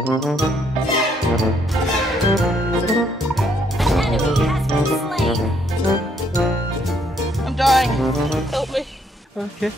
I'm dying. Help me. Okay.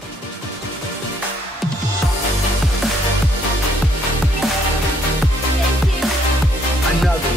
Another.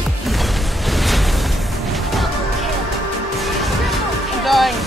I'm dying.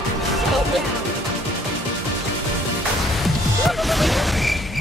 Help me.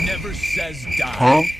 Never says die. Huh?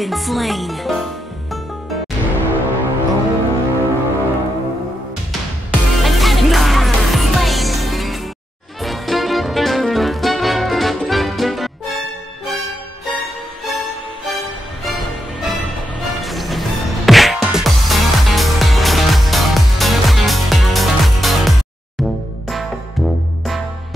been slain.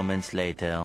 moments later.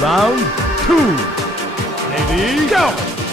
Round two. Ready? Go!